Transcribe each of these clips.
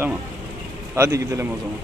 Tamam. Hadi gidelim o zaman.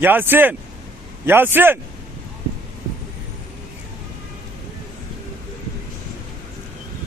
Yasin! Yasin!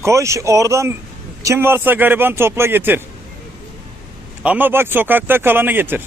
Koş oradan kim varsa gariban topla getir. Ama bak sokakta kalanı getir.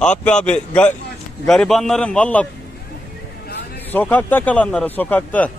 At be abi. Ga- garibanların valla sokakta kalanlara sokakta.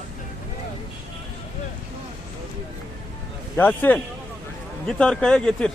Gelsin. Git arkaya getir.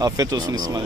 Afiyet olsun İsmail.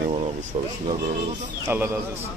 Eyvallah abi sağ olsun. Sizler beraber olsun. Allah razı olsun.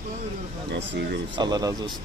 Nasıl iyi görürsün? Allah razı olsun.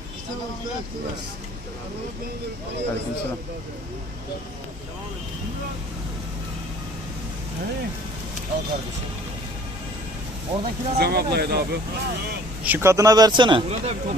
Aleykümselam. Gizem ablaydı abi. Şu kadına versene.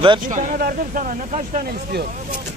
Ver. Bir tane verdim sana. Ne kaç tane istiyor?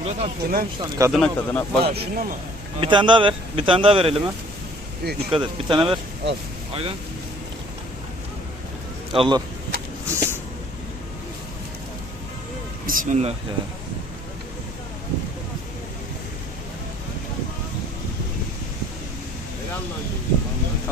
Murat abi sorun üç tane. Kadına kadına. Bak Ha şuna mı? bir tane daha ver. Bir tane daha ver elime. Dikkat et. Bir tane ver. Aynen. Allah. Bismillah ya.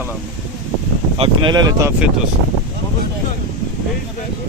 Al abi. Hakkını helal et afiyet olsun.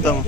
Tamam.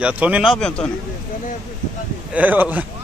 Ya Tony ne yapıyorsun Tony? Eyvallah.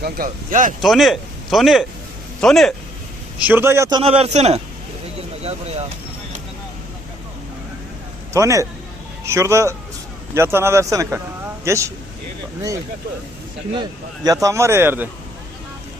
Kanka gel. Tony, Tony, Tony. Şurada yatana versene. Eve girme gel buraya. Tony, şurada yatana versene kanka. Geç. Ne? Kime? Yatan var ya yerde.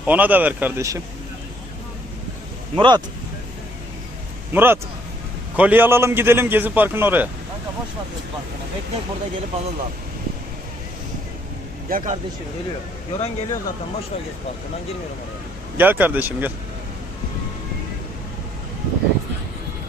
Ona da ver kardeşim. Murat. Murat. Kolyeyi alalım gidelim Gezi Parkı'nın oraya. Kanka boş ver göz parkına. Bekle burada gelip alırlar. Ya kardeşim geliyor. Gören geliyor zaten boş ver geç parkı. Ben girmiyorum oraya. Gel kardeşim gel.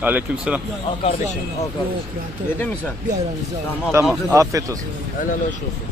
Aleykümselam. Al kardeşim al kardeşim. Yedin mi sen? Bir ayranınızı al. Tamam afiyet olsun. afiyet olsun. Helal hoş olsun.